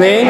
смачний.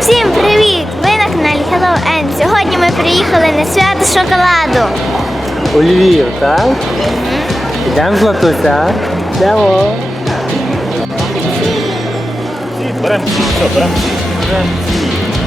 Всім привіт! Ви на каналі Hello N. Сьогодні ми приїхали на свято шоколаду. У Львів, так? Йдемо златуся. Йдемо. Беремо беремо. Беремо всі.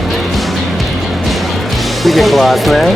Будет классная.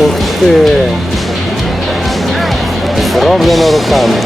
Ух ты! Зроблено руками.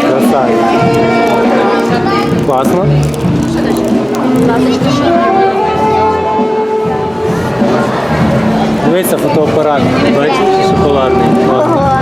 Красавица. Классно. Дивіться, фотоапарат. Бачите, шоколадний. Класно.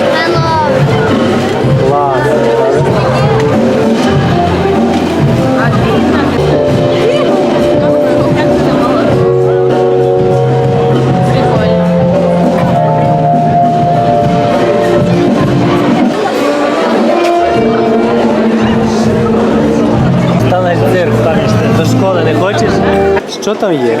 там є?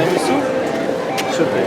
Що ти?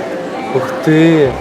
Ух ти!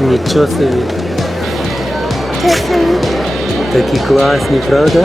Нічого собі. Такі класні, правда?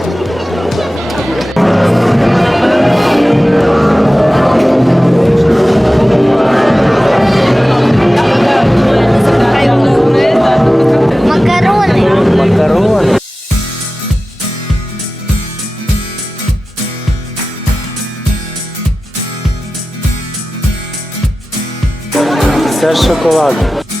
colado.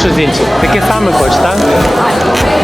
щось інше. Таке саме хочеш, так?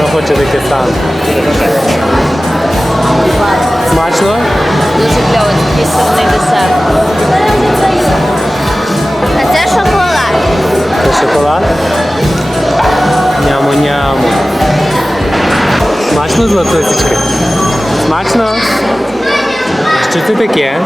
Ну хоче таке саме. Смачно? Дуже кльово, такий сирний десерт. А це шоколад. Це шоколад? Няму-ням. Смачно златосечка? Смачно? Що це таке?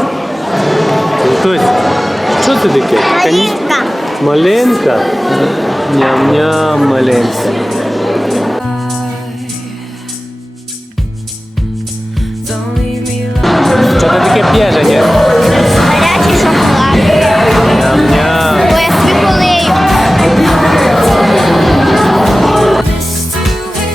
Златусь, що це таке? Горішка. Малинка. Ням-ням, малинка.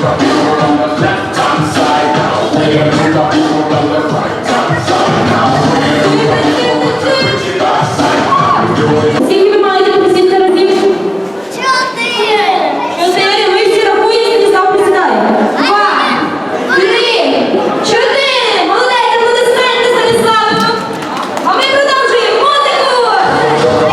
Скільки ви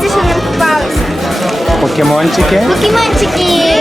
Дивіться, що нам попалося. Покемончики. Покемончики.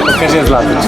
Покажи, Златочка.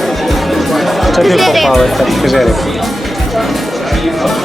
Що ти попалася? Покажи рибку.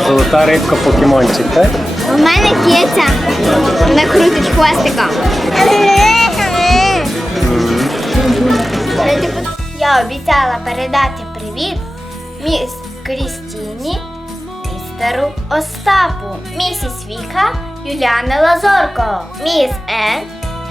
Золота рибка покемончик, так? У мене киця. Вона крутить хвостиком. Я обіцяла передати привіт міс Крістіні, містеру Остапу, місіс Віка, Юліана Лазорко, міс Ен,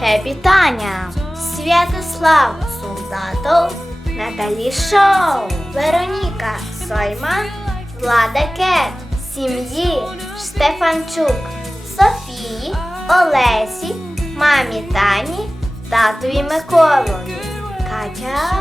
Хепі Таня, Святослав Солдатов, Наталі Шоу, Вероніка Сойман, Влада Кет, сім'ї Штефанчук, Софії, Олесі, мамі Тані, татові Миколові, Катя,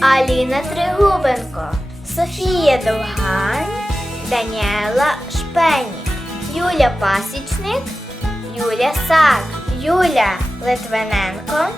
Аліна Тригубенко, Софія Довгань, Даніела Шпенік, Юля Пасічник, Юля Сак, Юля Литвиненко,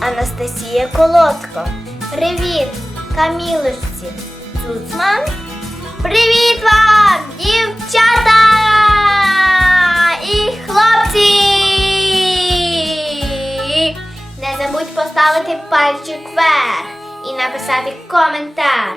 Анастасія Колодко. Привіт, Камілочці, Цуцман. Привіт вам, дівчата і хлопці! Не забудь поставити пальчик вверх і написати коментар.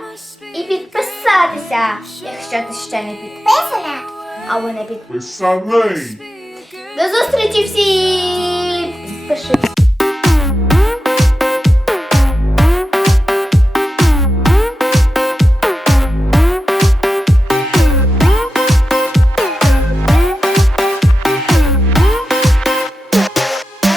І підписатися, якщо ти ще не підписана або не підписаний. Писаний. До зустрічі всім! Підпишись.